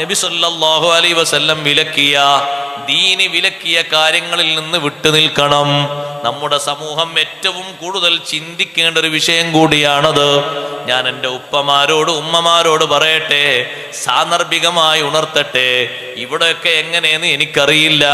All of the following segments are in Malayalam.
നബി സല്ലല്ലാഹു അലൈഹി വസല്ലം വിലക്കിയ ദീനി വിലക്കിയ കാര്യങ്ങളിൽ നിന്ന് വിട്ടുനിൽക്കണം നമ്മുടെ സമൂഹം ഏറ്റവും കൂടുതൽ ചിന്തിക്കേണ്ട ഒരു വിഷയം കൂടിയാണത്. ഞാൻ എന്റെ ഉപ്പമാരോട് ഉമ്മമാരോട് പറയട്ടെ സാന്ദർഭികമായി ഉണർത്തട്ടെ ഇവിടെയൊക്കെ എങ്ങനെയെന്ന് എനിക്കറിയില്ല.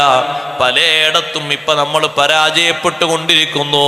പലയിടത്തും ഇപ്പൊ നമ്മൾ പരാജയപ്പെട്ടുകൊണ്ടിരിക്കുന്നു.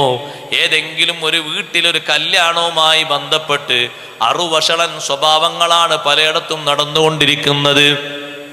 ഏതെങ്കിലും ഒരു വീട്ടിലൊരു കല്യാണവുമായി ബന്ധപ്പെട്ട് അറുവഷളൻ സ്വഭാവങ്ങളാണ് പലയിടത്തും നടന്നുകൊണ്ടിരിക്കുന്നത്.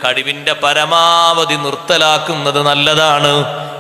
കഴിവിന്റെ പരമാവധി നിർത്തലാക്കുന്നത് നല്ലതാണ്.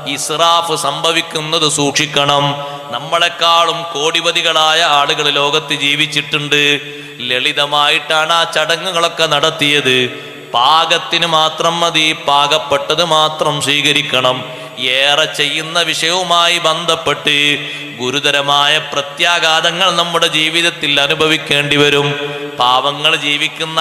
ഇസ്രാഫ് സംഭവിക്കുന്നത് സൂക്ഷിക്കണം. നമ്മളെക്കാളും കോടിപതികളായ ആളുകൾ ലോകത്ത് ജീവിച്ചിട്ടുണ്ട്. ലളിതമായിട്ടാണ് ആ ചടങ്ങുകളൊക്കെ നടത്തിയത്. പാകത്തിന് മാത്രം മതി പാകപ്പെട്ടത് മാത്രം സ്വീകരിക്കണം. ഏറെ ചെയ്യുന്ന വിഷയവുമായി ബന്ധപ്പെട്ട് ഗുരുതരമായ പ്രത്യാഘാതങ്ങൾ നമ്മുടെ ജീവിതത്തിൽ അനുഭവിക്കേണ്ടി വരും. പാവങ്ങൾ ജീവിക്കുന്ന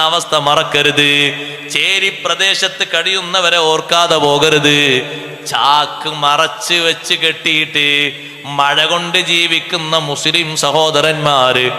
അവസ്ഥ മറക്കരുത്. ചേരി പ്രദേശത്ത് കഴിയുന്നവരെ ഓർക്കാതെ പോകരുത്. ചാക്ക് മറച്ച് വെച്ച് കെട്ടിയിട്ട് മഴ കൊണ്ട് ജീവിക്കുന്ന മുസ്ലിം സഹോദരന്മാര്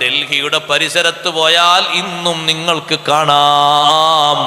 ഡൽഹിയുടെ പരിസരത്ത് പോയാൽ ഇന്നും നിങ്ങൾക്ക് കാണാം.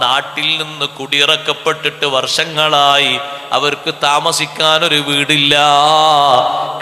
നാട്ടിൽ നിന്ന് കുടിയിറക്കപ്പെട്ടിട്ട് വർഷങ്ങളായി അവർക്ക് താമസിക്കാൻ ഒരു വീടില്ല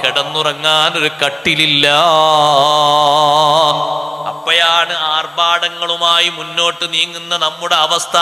കിടന്നുറങ്ങാൻ ഒരു കട്ടിലില്ല. അപ്പോഴാണ് ആർഭാടങ്ങളുമായി മുന്നോട്ട് നീങ്ങുന്ന നമ്മുടെ അവസ്ഥ.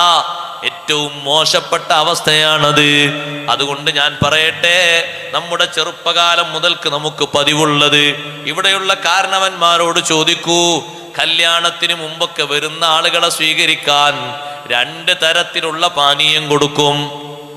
ഏറ്റവും മോശപ്പെട്ട അവസ്ഥയാണത്. അതുകൊണ്ട് ഞാൻ പറയട്ടെ നമ്മുടെ ചെറുപ്പകാലം മുതൽക്ക് നമുക്ക് പതിവുള്ളത്. ഇവിടെയുള്ള കാരണവന്മാരോട് ചോദിക്കൂ കല്യാണത്തിന് മുമ്പൊക്കെ വരുന്ന ആളുകളെ സ്വീകരിക്കാൻ രണ്ട് തരത്തിലുള്ള പാനീയം കൊടുക്കും.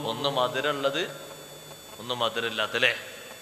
ഒന്ന് മധുരമുള്ളത് ഒന്ന് മധുരമില്ലാത്ത അല്ലേ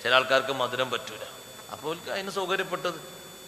ചില ആൾക്കാർക്ക് മധുരം പറ്റൂല. അപ്പോൾ അതിന് സൗകര്യപ്പെട്ടത്.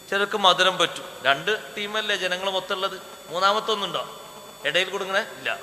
ചിലർക്ക് മധുരം പറ്റും. രണ്ട് ടീമല്ലേ ജനങ്ങൾ മൊത്തമുള്ളത്? മൂന്നാമത്തൊന്നുണ്ടോ? ഇടയിൽ കൊടുക്കണേ? ഇല്ല.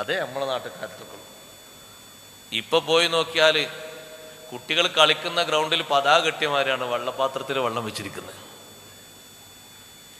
അതെ നമ്മളെ നാട്ടുകാരത്തൊക്കെ ഇപ്പൊ പോയി നോക്കിയാൽ കുട്ടികൾ കളിക്കുന്ന ഗ്രൗണ്ടിൽ പതാക കെട്ടിയമാരാണ് വെള്ളപാത്രത്തിൽ വെള്ളം വെച്ചിരിക്കുന്നത്.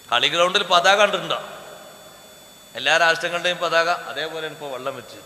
കളി ഗ്രൗണ്ടിൽ പതാക കണ്ടിട്ടുണ്ടോ? എല്ലാ രാഷ്ട്രങ്ങളുടെയും പതാക അതേപോലെ ഇപ്പോൾ വെള്ളം വെച്ച്.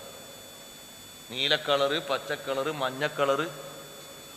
നീല കളറ് പച്ച കളറ് മഞ്ഞ കളറ്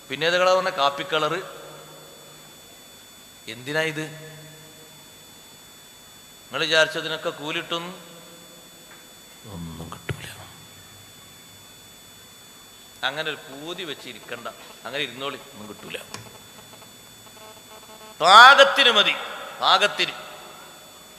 പിന്നെ ഏത് കളർ പറഞ്ഞ? കാപ്പി കളറ്. എന്തിനാ ഇത്? നിങ്ങൾ വിചാരിച്ചതിനൊക്കെ കൂലിട്ടൊന്നും ഒന്നും കിട്ടൂല അങ്ങനെ ഒരു പൂതി വെച്ച് ഇരിക്കണ്ട. അങ്ങനെ ഇരുന്നോളി ഒന്നും കിട്ടൂല. പാകത്തിന് മതി പാകത്തിന്.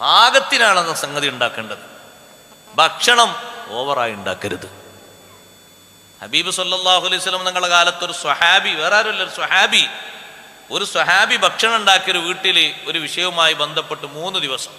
പാകത്തിനാണെന്ന സംഗതി ഉണ്ടാക്കേണ്ടത്. ഭക്ഷണം ഓവറായി ഉണ്ടാക്കരുത്. ഹബീബ് സല്ലല്ലാഹു അലൈഹി വസല്ലം നിങ്ങളുടെ കാലത്ത് ഒരു സ്വഹാബി വേറെ ആരുമില്ല ഒരു സ്വഹാബി. ഒരു സ്വഹാബി ഭക്ഷണം ഉണ്ടാക്കിയൊരു വീട്ടിൽ ഒരു വിഷയവുമായി ബന്ധപ്പെട്ട് മൂന്ന് ദിവസം.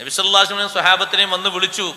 നബി സല്ലാസ്ലമിനെയും സ്വഹാബത്തിനെയും വന്ന് വിളിച്ചു.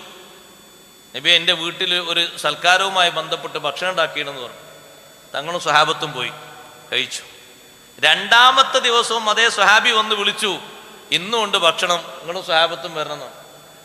നബി എന്റെ വീട്ടിൽ ഒരു സൽക്കാരവുമായി ബന്ധപ്പെട്ട് ഭക്ഷണം ഉണ്ടാക്കിയിടുന്ന് പറഞ്ഞു. തങ്ങളും സ്വഹാബത്തും പോയി കഴിച്ചു. രണ്ടാമത്തെ ദിവസവും അതേ സ്വഹാബി വന്ന് വിളിച്ചു ഇന്നും ഉണ്ട് ഭക്ഷണം നിങ്ങളും സ്വഹാബത്തും വരണം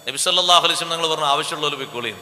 നബി സല്ലാഹു അലൈസ് നിങ്ങൾ പറഞ്ഞു ആവശ്യമുള്ളവർ പോയിക്കോളിയും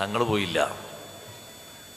തങ്ങൾ പോയില്ല.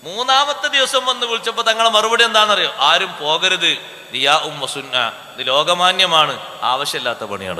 മൂന്നാമത്തെ ദിവസം വന്ന് വിളിച്ചപ്പോൾ തങ്ങളെ മറുപടി എന്താണെന്നറിയോ? ആരും പോകരുത്. ദിയാ ഉം വസുന്ന. ഇത് ലോകമാന്യമാണ്. ആവശ്യമില്ലാത്ത പണിയാണ്.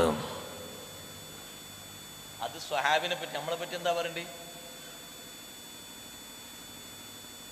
അത് സ്വഹാബിനെ പറ്റി നമ്മളെ പറ്റി എന്താ പറയണ്ടേ?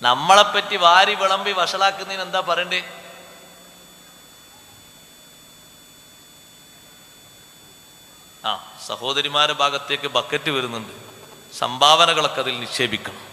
നമ്മളെ പറ്റി വാരി വിളമ്പി വഷളാക്കുന്നതിന് എന്താ പറയണ്ടേ? ആ സഹോദരിമാരുടെ ഭാഗത്തേക്ക് ബക്കറ്റ് വരുന്നുണ്ട്. സംഭാവനകളൊക്കെ അതിൽ നിക്ഷേപിക്കണം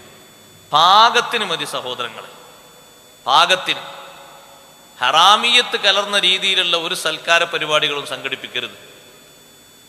പാകത്തിന് മതി സഹോദരങ്ങളെ. പാകത്തിന്. ഹറാമിയത്ത് കലർന്ന രീതിയിലുള്ള ഒരു സൽക്കാര പരിപാടികളും സംഘടിപ്പിക്കരുത്.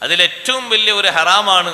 അതിലേറ്റവും വലിയ ഒരു ഹറാമാണ്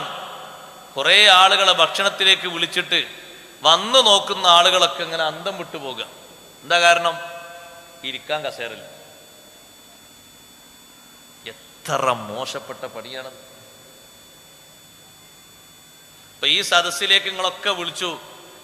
കുറേ ആളുകളെ ഭക്ഷണത്തിലേക്ക് വിളിച്ചിട്ട് വന്നു നോക്കുന്ന ആളുകളൊക്കെ ഇങ്ങനെ അന്തം വിട്ടുപോകുക എന്താ കാരണം? ഇരിക്കാൻ കസേരല്ല എത്ര മോശപ്പെട്ട പണിയാണ് അപ്പൊ ഈ സദസ്സിലേക്ക് നിങ്ങളൊക്കെ വിളിച്ചു.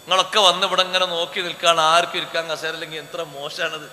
നിങ്ങളൊക്കെ വന്ന് ഇവിടെ ഇങ്ങനെ നോക്കി നിൽക്കാൻ ആർക്കും ഇരിക്കാൻ കസേരല്ലെങ്കിൽ എത്ര മോശമാണത്.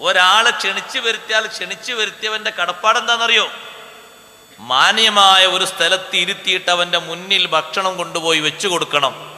ഒരാളെ ക്ഷണിച്ചു വരുത്തിയാൽ ക്ഷണിച്ചു വരുത്തിയവന്റെ കടപ്പാടെന്താണെന്നറിയോ മാന്യമായ ഒരു സ്ഥലത്ത് ഇരുത്തിയിട്ട് അവന്റെ മുന്നിൽ ഭക്ഷണം കൊണ്ടുപോയി വെച്ചു കൊടുക്കണം.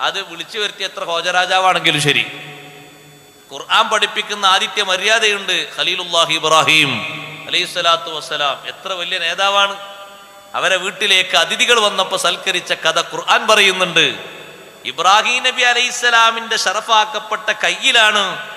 അത് വിളിച്ചു വരുത്തിയ എത്ര ഹോജരാജാവാണെങ്കിലും ശരി. ഖുർആൻ പഠിപ്പിക്കുന്ന ആദിത്യ മര്യാദയുണ്ട്. ഖലീലുല്ലാഹി ഇബ്രാഹിം അലൈഹി സ്വലാത്തു വസ്സലാം. എത്ര വലിയ നേതാവാണ്. അവരെ വീട്ടിലേക്ക് അതിഥികൾ വന്നപ്പോൾ സൽക്കരിച്ച കഥ ഖുർആൻ പറയുന്നുണ്ട്. ഇബ്രാഹിം നബി അലൈഹിസ്സലാമിന്റെ ഷറഫാക്കപ്പെട്ട കയ്യിലാണ്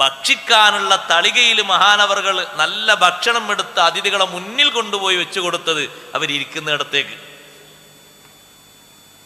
ഭക്ഷിക്കാനുള്ള തളികയിൽ മഹാനവറുകൾ നല്ല ഭക്ഷണം എടുത്ത് അതിഥികളെ മുന്നിൽ കൊണ്ടുപോയി വെച്ചു കൊടുത്തത് അവരിയ്ക്കുന്നിടത്തേക്ക്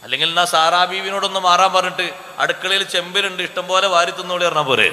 അല്ലെങ്കിൽ എന്നാ സാറാ ബീവിനോടൊന്ന് മാറാൻ പറഞ്ഞിട്ട് അടുക്കളയിൽ ചെമ്പിലുണ്ട് ഇഷ്ടംപോലെ വാരി തിന്നോളി പറഞ്ഞാൽ പോരെ.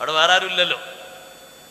അവിടെ വേറെ ആരും ഇല്ലല്ലോ.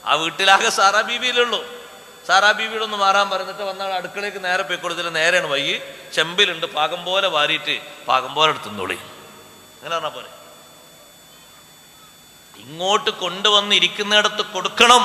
ആ വീട്ടിലാകെ സാറാ ബീവിയിലുള്ളൂ. സാറാ ബീവിയോടൊന്ന് മാറാൻ പറഞ്ഞിട്ട് വന്നാൽ അടുക്കളയ്ക്ക് നേരെ പോയി കൊടുത്തില്ല നേരെയാണ് വൈകി ചെമ്പിലുണ്ട് പാകം പോലെ വാരിയിട്ട് പാകം പോലെ എടുത്തുന്നോളി അങ്ങനെ പറഞ്ഞാൽ പോരെ. ഇങ്ങോട്ട് കൊണ്ടുവന്നിരിക്കുന്നിടത്ത് കൊടുക്കണം.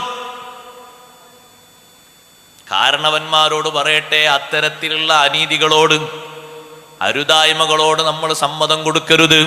കാരണവന്മാരോട് പറയട്ടെ അത്തരത്തിലുള്ള അനീതികളോട് അരുതായ്മകളോട് നമ്മൾ സമ്മതം കൊടുക്കരുത്.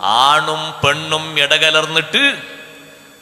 ആണും പെണ്ണും ഇടകലർന്നിട്ട്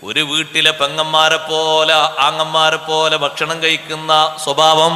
ഒരു വീട്ടിലെ പെങ്ങന്മാരെ പോലെ ആങ്ങന്മാരെ പോലെ ഭക്ഷണം കഴിക്കുന്ന സ്വഭാവം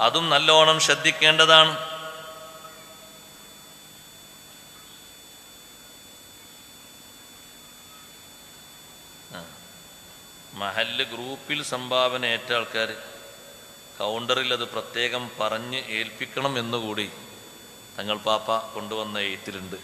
അതും നല്ലോണം ശ്രദ്ധിക്കേണ്ടതാണ്. മഹല്ല് ഗ്രൂപ്പിൽ സംഭാവന ഏറ്റ ആൾക്കാർ കൗണ്ടറിൽ അത് പ്രത്യേകം പറഞ്ഞ് ഏൽപ്പിക്കണം എന്നുകൂടി തങ്ങൾ പാപ്പ കൊണ്ടുവന്ന എഴുത്തിലുണ്ട്.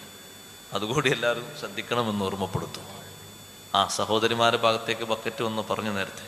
അതുകൂടി എല്ലാവരും ശ്രദ്ധിക്കണമെന്ന് ഓർമ്മപ്പെടുത്തും. ആ സഹോദരിമാരുടെ ഭാഗത്തേക്ക് ബക്കറ്റ് വന്ന് പറഞ്ഞു നേരത്തെ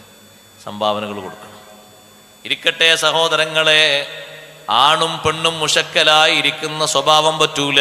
സംഭാവനകൾ കൊടുക്കണം. ഇരിക്കട്ടെ സഹോദരങ്ങളെ ആണും പെണ്ണും മുഷക്കലായി ഇരിക്കുന്ന സ്വഭാവം പറ്റൂല.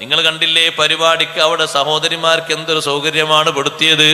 നിങ്ങൾ കണ്ടില്ലേ പരിപാടിക്ക് അവിടെ സഹോദരിമാർക്ക് എന്തൊരു സൗകര്യമാണ് പെടുത്തിയത്?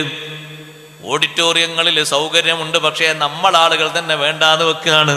ഓഡിറ്റോറിയങ്ങളിൽ സൗകര്യമുണ്ട് പക്ഷേ നമ്മൾ ആളുകൾ തന്നെ വേണ്ടാന്ന് വെക്കുകയാണ്.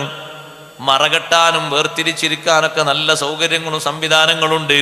മറകെട്ടാനും വേർതിരിച്ചിരിക്കാനൊക്കെ നല്ല സൗകര്യങ്ങളും സംവിധാനങ്ങളുണ്ട്.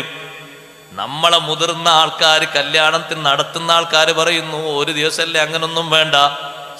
നമ്മളെ മുതിർന്ന ആൾക്കാർ കല്യാണത്തിന് നടത്തുന്ന ആൾക്കാർ പറയുന്നു ഒരു ദിവസമല്ലേ അങ്ങനൊന്നും വേണ്ട.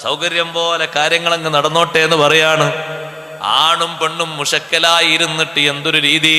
സൗകര്യം പോലെ കാര്യങ്ങളങ്ങ് നടന്നോട്ടെ എന്ന് പറയാണ്. ആണും പെണ്ണും മുഷക്കലായി ഇരുന്നിട്ട് എന്തൊരു രീതി?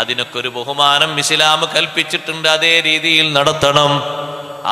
അതിനൊക്കെ ഒരു ബഹുമാനം ഇസ്ലാം കൽപ്പിച്ചിട്ടുണ്ട് അതേ രീതിയിൽ നടത്തണം.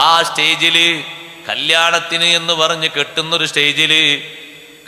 ആ സ്റ്റേജിൽ കല്യാണത്തിന് എന്ന് പറഞ്ഞ് കെട്ടുന്നൊരു സ്റ്റേജിൽ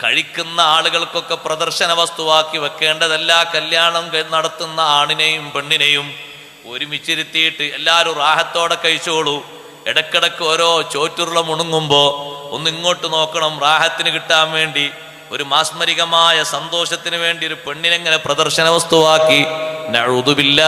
കഴിക്കുന്ന ആളുകൾക്കൊക്കെ പ്രദർശന വസ്തുവാക്കി വെക്കേണ്ടതല്ല കല്യാണം നടത്തുന്ന ആണിനെയും പെണ്ണിനെയും ഒരുമിച്ചിരുത്തിയിട്ട് എല്ലാവരും റാഹത്തോടെ കഴിച്ചോളൂ. ഇടക്കിടക്ക് ഓരോ ചോറ്റുരുള മുണുങ്ങുമ്പോൾ ഒന്ന് ഇങ്ങോട്ട് നോക്കണം റാഹത്തിന് കിട്ടാൻ വേണ്ടി. ഒരു മാസ്മരികമായ സന്തോഷത്തിന് വേണ്ടി ഒരു പെണ്ണിനെങ്ങനെ പ്രദർശന വസ്തുവാക്കി നഴുതുവില്ല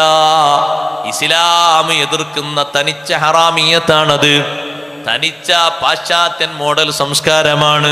ഇസ്ലാം എതിർക്കുന്ന തനിച്ച ഹറാമീയത്താണത്. തനിച്ച പാശ്ചാത്യൻ മോഡൽ സംസ്കാരമാണ്.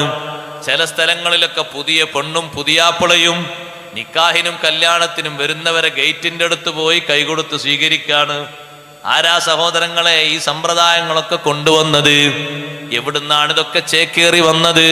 ചില സ്ഥലങ്ങളിലൊക്കെ പുതിയ പെണ്ണും പുതിയാപ്പിളയും നിക്കാഹിനും കല്യാണത്തിനും വരുന്നവരെ ഗേറ്റിന്റെ അടുത്ത് പോയി കൈകൊടുത്ത് സ്വീകരിക്കാണ്. ആരാ സഹോദരങ്ങളെ ഈ സമ്പ്രദായങ്ങളൊക്കെ കൊണ്ടുവന്നത്? എവിടുന്നാണ് ഇതൊക്കെ ചേക്കേറി വന്നത്?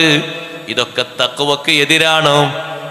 ഇതൊക്കെ തക്കുവക്ക് എതിരാണ്.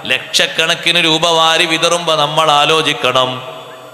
ലക്ഷക്കണക്കിന് രൂപ വാരി വിതറുമ്പോ നമ്മൾ ആലോചിക്കണം.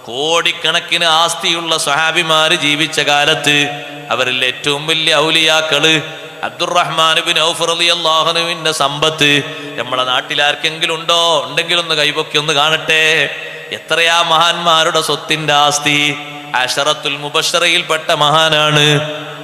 കോടിക്കണക്കിന് ആസ്തിയുള്ള സഹാബിമാര് ജീവിച്ച കാലത്ത് അവരിൽ ഏറ്റവും വലിയ ഔലിയാക്കൾ അബ്ദുറഹ്മാൻ ബിൻ ഔഫ് അള്ളാഹനുവിന്റെ സമ്പത്ത് നമ്മളെ നാട്ടിൽ ആർക്കെങ്കിലും ഉണ്ടോ? ഉണ്ടെങ്കിൽ ഒന്ന് കൈപൊക്കി ഒന്ന് കാണട്ടെ. എത്രയാ മഹാന്മാരുടെ സ്വത്തിന്റെ ആസ്തി? അഷറത്തുൽ മുബഷറയിൽപ്പെട്ട മഹാനാണ്.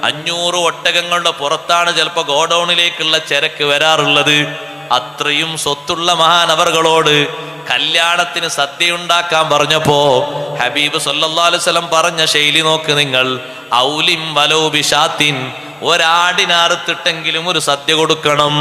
അഞ്ഞൂറ് ഒട്ടകങ്ങളുടെ പുറത്താണ് ചിലപ്പോ ഗോഡൌണിലേക്കുള്ള ചരക്ക് വരാറുള്ളത്. അത്രയും സ്വത്തുള്ള മഹാനവറുകളോട് കല്യാണത്തിന് സദ്യ ഉണ്ടാക്കാൻ പറഞ്ഞപ്പോ ഹബീബ് സല്ലാസ്ലം പറഞ്ഞ ശൈലി നോക്ക് നിങ്ങൾ. ഔലിം വലോബിഷാത്തിൻ ഒരാടിനറുത്തിട്ടെങ്കിലും ഒരു സദ്യ കൊടുക്കണം.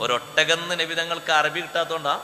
ഒരൊട്ടകന്ന് നബിതങ്ങൾക്ക് അറബി കിട്ടാത്തോണ്ടാ?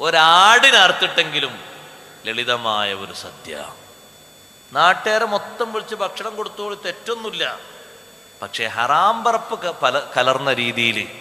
ഒരാടിനറുത്തിട്ടെങ്കിലും ലളിതമായ ഒരു സദ്യ. നാട്ടുകാരെ മൊത്തം വിളിച്ച് ഭക്ഷണം കൊടുത്തോളി തെറ്റൊന്നുമില്ല. പക്ഷേ ഹറാം പറപ്പ് പല കലർന്ന രീതിയിൽ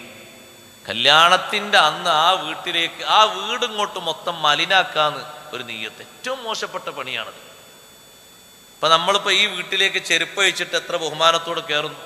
കല്യാണത്തിന്റെ അന്ന് ആ വീട്ടിലേക്ക് ആ വീട് ഇങ്ങോട്ട് മൊത്തം മലിനാക്കാന്ന് ഒരു നീയത്ത് ഏറ്റവും മോശപ്പെട്ട പണിയാണത്. ഇപ്പം നമ്മളിപ്പോൾ ഈ വീട്ടിലേക്ക് ചെരുപ്പ് അഴിച്ചിട്ട് എത്ര ബഹുമാനത്തോടെ കയറുന്നു.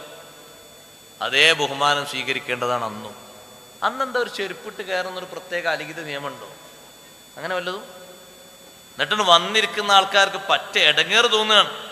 അതേ ബഹുമാനം സ്വീകരിക്കേണ്ടതാണ് അന്നും. അന്നെന്താ ഒരു ചെരുപ്പിട്ട് കയറുന്ന ഒരു പ്രത്യേക അലിഖിത നിയമമുണ്ടോ? അങ്ങനെ വല്ലതും? എന്നിട്ട് വന്നിരിക്കുന്ന ആൾക്കാർക്ക് പറ്റ ഇടങ്ങേറ് തോന്നുകയാണ്.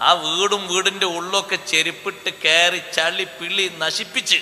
ആ വീടും വീടിന്റെ ഉള്ളൊക്കെ ചെരുപ്പിട്ട് കയറി ചളി പിള്ളി നശിപ്പിച്ച്.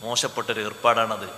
മോശപ്പെട്ടൊരു ഏർപ്പാടാണത്.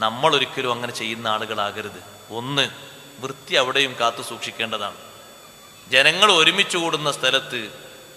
നമ്മൾ ഒരിക്കലും അങ്ങനെ ചെയ്യുന്ന ആളുകളാകരുത്. ഒന്ന് വൃത്തി അവിടെയും കാത്തു സൂക്ഷിക്കേണ്ടതാണ്. ജനങ്ങൾ ഒരുമിച്ച് കൂടുന്ന സ്ഥലത്ത്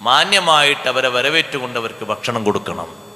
മാന്യമായിട്ട് അവരെ വരവേറ്റുകൊണ്ട് അവർക്ക് ഭക്ഷണം കൊടുക്കണം.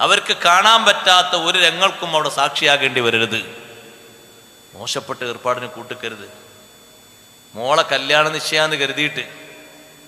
അവർക്ക് കാണാൻ പറ്റാത്ത ഒരു രംഗങ്ങൾക്കും അവിടെ സാക്ഷിയാകേണ്ടി വരരുത്. മോശപ്പെട്ട ഏർപ്പാടിന് കൂട്ടിക്കരുത്. മോളെ കല്യാണ നിശ്ചയാന്ന് കരുതിയിട്ട്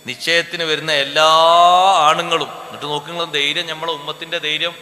നിശ്ചയത്തിന് വരുന്ന എല്ലാ ആണുങ്ങളും എന്നിട്ട് നോക്കുന്ന ധൈര്യം നമ്മളെ ഉമ്മത്തിന്റെ ധൈര്യം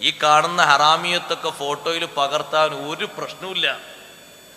ഈ കാണുന്ന ഹറാമിയത്തൊക്കെ ഫോട്ടോയിൽ പകർത്താൻ ഒരു പ്രശ്നവുമില്ല.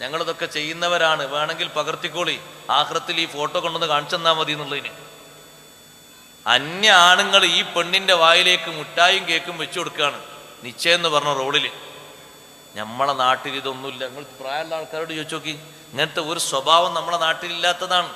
ഞങ്ങളിതൊക്കെ ചെയ്യുന്നവരാണ്. വേണമെങ്കിൽ പകർത്തിക്കോളി. ആഹ്രത്തിൽ ഈ ഫോട്ടോ കൊണ്ടുവന്ന് കാണിച്ചു തന്നാൽ മതി എന്നുള്ളതിന്. അന്യ ആണുങ്ങൾ ഈ പെണ്ണിന്റെ വായിലേക്ക് മുട്ടായും കേക്കും വെച്ചു കൊടുക്കുകയാണ്. നിശ്ചയം എന്ന് പറഞ്ഞ റോഡിൽ നമ്മളെ നാട്ടിൽ ഇതൊന്നുമില്ല. നിങ്ങൾ പ്രായമുള്ള ആൾക്കാരോട് ചോദിച്ചു നോക്കി. ഇങ്ങനത്തെ ഒരു സ്വഭാവം നമ്മളെ നാട്ടിലില്ലാത്തതാണ്.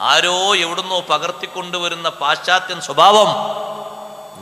ആരോ എവിടുന്നോ പകർത്തിക്കൊണ്ടുവരുന്ന പാശ്ചാത്യൻ സ്വഭാവം.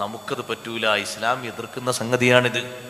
നമുക്കത് പറ്റൂല. ഇസ്ലാം എതിർക്കുന്ന സംഗതിയാണിത്.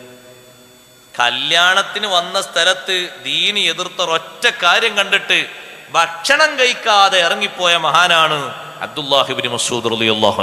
കല്യാണത്തിന് വന്ന സ്ഥലത്ത് ദീനി എതിർത്ത ഒറ്റ കാര്യം കണ്ടിട്ട് ഭക്ഷണം കഴിക്കാതെ ഇറങ്ങിപ്പോയ മഹാനാണ് അബ്ദുല്ലാഹിബിൻ മസൂദ് റളിയല്ലാഹു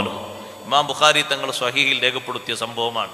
ഇമാം ബുഖാരി തങ്ങൾ സ്വഹീഹിൽ രേഖപ്പെടുത്തിയ സംഭവമാണ്.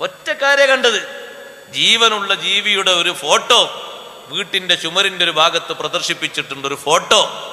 ഒറ്റ കാര്യം കണ്ടത്. ജീവനുള്ള ജീവിയുടെ ഒരു ഫോട്ടോ വീട്ടിന്റെ ചുമരിന്റെ ഒരു ഭാഗത്ത് പ്രദർശിപ്പിച്ചിട്ടുണ്ട് ഒരു ഫോട്ടോ.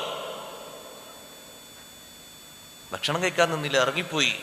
ഭക്ഷണം കഴിക്കാൻ നിന്നില്ല ഇറങ്ങിപ്പോയി.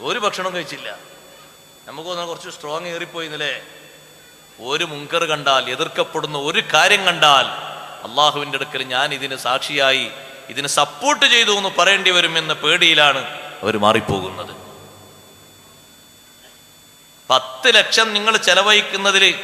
ഒരു ഭക്ഷണം കഴിച്ചില്ല. നമുക്ക് തോന്നുന്ന കുറച്ച് സ്ട്രോങ് ഏറിപ്പോയി ഇന്നലെ. ഒരു മുങ്കർ കണ്ടാൽ എതിർക്കപ്പെടുന്ന ഒരു കാര്യം കണ്ടാൽ അള്ളാഹുവിന്റെ അടുക്കൽ ഞാൻ ഇതിന് സാക്ഷിയായി ഇതിന് സപ്പോർട്ട് ചെയ്തു എന്ന് പറയേണ്ടി വരും എന്ന പേടിയിലാണ് അവർ മാറിപ്പോകുന്നത്. പത്ത് ലക്ഷം നിങ്ങൾ ചെലവഴിക്കുന്നതിൽ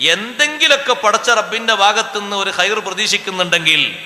എന്തെങ്കിലുമൊക്കെ പടച്ച റബ്ബിന്റെ ഭാഗത്തുനിന്ന് ഒരു ഹൈർ പ്രതീക്ഷിക്കുന്നുണ്ടെങ്കിൽ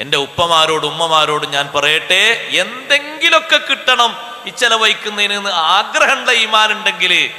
എന്റെ ഉപ്പമാരോട് ഉമ്മമാരോട് ഞാൻ പറയട്ടെ എന്തെങ്കിലുമൊക്കെ കിട്ടണം ഈ ചെലവഴിക്കുന്നതിന് ആഗ്രഹമുള്ള ഈമാനുണ്ടെങ്കിൽ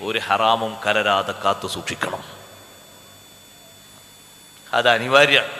ഒരു ഹറാമും കലരാതെ കാത്തു സൂക്ഷിക്കണം. അത് അനിവാര്യമാണ്.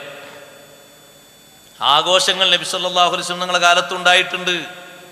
ആഘോഷങ്ങൾ നബി അലൈഹി കാലത്തുണ്ടായിട്ടുണ്ട്.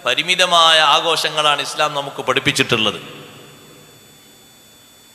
പരിമിതമായ ആഘോഷങ്ങളാണ് ഇസ്ലാം നമുക്ക് പഠിപ്പിച്ചിട്ടുള്ളത്.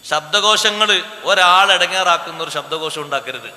ശബ്ദകോശങ്ങൾ ഒരാൾ ഇടങ്ങേറാക്കുന്ന ഒരു ശബ്ദകോശം ഉണ്ടാക്കരുത്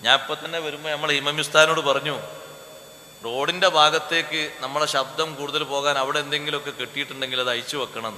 ഞാൻ ഇപ്പൊ തന്നെ വരുമ്പോൾ നമ്മൾ ഇമമിസ്ഥാനോട് പറഞ്ഞു റോഡിന്റെ ഭാഗത്തേക്ക് നമ്മളെ ശബ്ദം കൂടുതൽ പോകാൻ അവിടെ എന്തെങ്കിലുമൊക്കെ കെട്ടിയിട്ടുണ്ടെങ്കിൽ അത് അയച്ചു വെക്കണം.